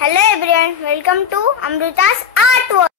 Hello everyone, welcome to Amrita's Art World.